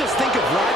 just think of what?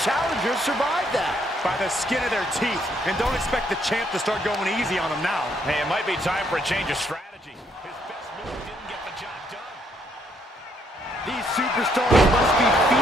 Paradigm that? By the skin of their teeth. And don't expect the champ to start going easy on him now. Hey, it might be time for a change of strategy. His best move didn't get the job done. These superstars must be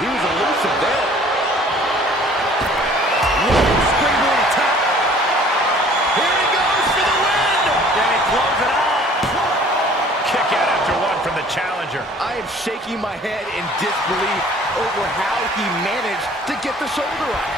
He was elusive there. Springboard attack. Here he goes for the win. Can he it out? Kick out after one from the challenger. I am shaking my head in disbelief over how he managed to get the shoulder up.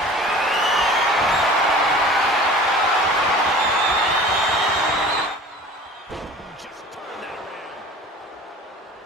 Just turn that around.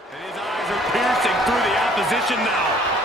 And his eyes are piercing through the opposition now.